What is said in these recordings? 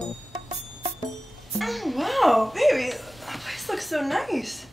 Oh, wow, baby, that place looks so nice.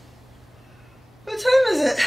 What time is it?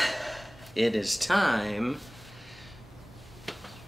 It is time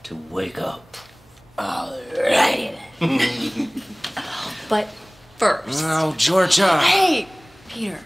to wake up. Alright. but first. Oh, Georgia. Hey, Peter,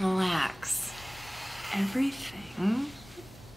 relax. Everything hmm?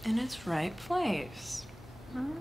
in its right place. Hmm?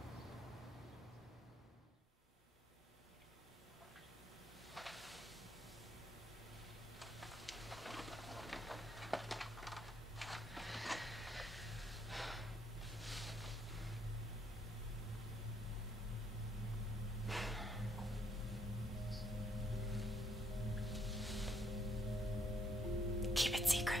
Keep it secret.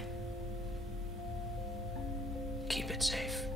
Keep it safe.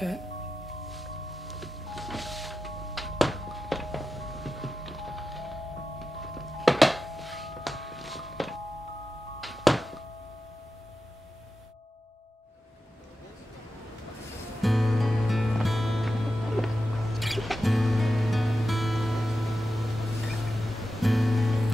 It.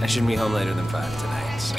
I shouldn't be home later than five tonight, so.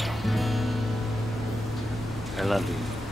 I love you.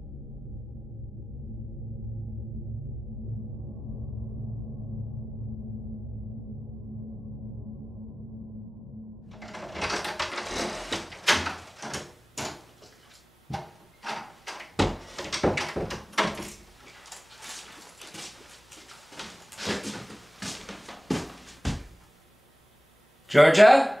Georgia?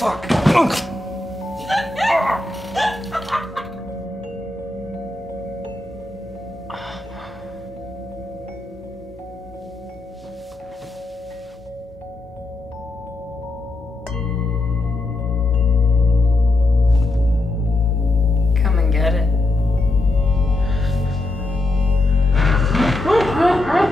Fuck.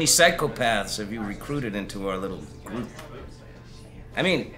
Many psychopaths have you recruited into our little group? I mean,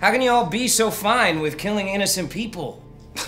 how can you all be so fine with killing innocent people?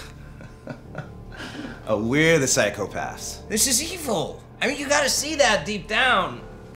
Oh, we're the psychopaths. This is evil. I mean, you gotta see that deep down.